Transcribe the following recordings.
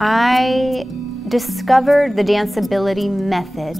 I discovered the danceability method,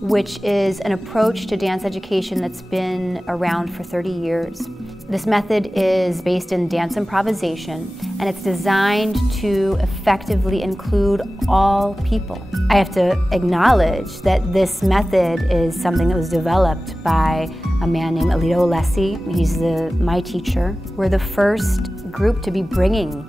which is an approach to dance education that's been around for 30 years. This method is based in dance improvisation and it's designed to effectively include all people. I have to acknowledge that this method is something that was developed by a man named Alito Alessi. He's the, my teacher. We're the first group to be bringing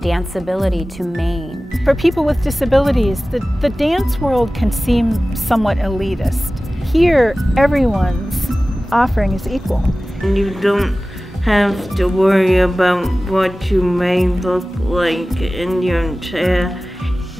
danceability to Maine. For people with disabilities, the, the dance world can seem somewhat elitist. Here, everyone's offering is equal. And you don't have to worry about what you may look like in your chair.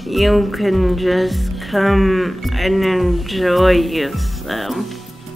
You can just come and enjoy yourself.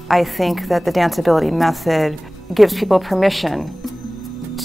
I think that the danceability method gives people permission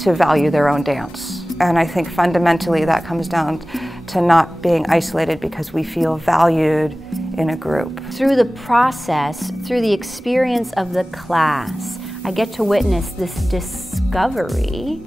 to value their own dance. And I think fundamentally that comes down to not being isolated because we feel valued in a group. Through the process, through the experience of the class, I get to witness this discovery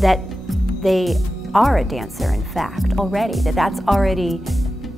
that they are a dancer, in fact, already, that that's already,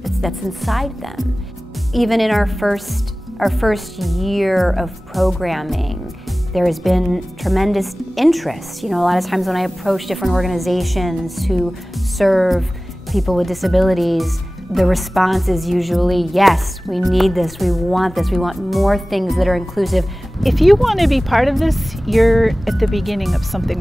that's, that's inside them. Even in our first, our first year of programming, there has been tremendous interest. You know, a lot of times when I approach different organizations who serve people with disabilities, the response is usually, yes, we need this, we want this, we want more things that are inclusive. If you want to be part of this, you're at the beginning of something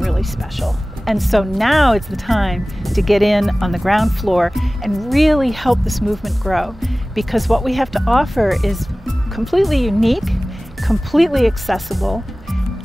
really special. And so now is the time to get in on the ground floor and really help this movement grow. Because what we have to offer is completely unique, completely accessible,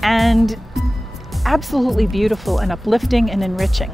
and absolutely beautiful and uplifting and enriching.